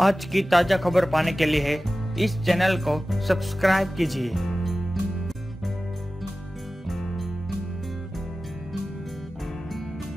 आज की ताज़ा खबर पाने के लिए इस चैनल को सब्सक्राइब कीजिए।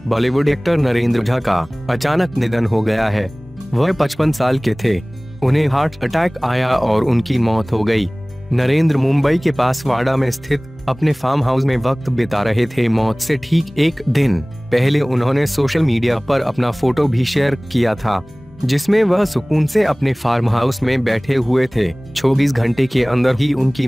बॉलीवुड एक्टर नरेंद्र झा का अचानक निधन हो गया है। वह 55 साल के थे। उन्हें हार्ट अटैक आया और उनकी मौत हो गई। नरेंद्र मुंबई के पास वाड़ा में स्थित अपने फार्म हाउस में वक्त बिता रहे थे मौत से ठीक एक दिन। पहले उन्होंने सोशल मीडिया पर अपना फ़ोटो भी शेयर किया था। जिसमें वह सुकून से अपने फार्म हाउस में बैठे हुए थे। 24 घंटे के अंदर ही उनकी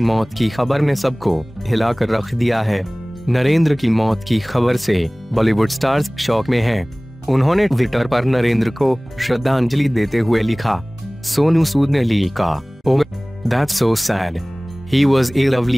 मौत की खबर ने सबको हिलाकर रख दिया है। नरेंद्र की मौत की खबर से बॉलीवुड स्टार्स शौक में हैं। उन्होंने ट्विटर पर नरेंद्र को श्रद्धांजलि देते हुए लिखा, सोनू सूद ने लिखा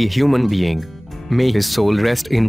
human being may his soul rest in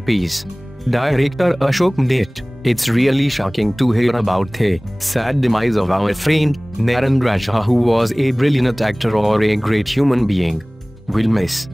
director Ashok Mdate. It's really shocking to hear about the sad demise of our friend, Narendra Rajah, who was a brilliant actor or a great human being. We'll miss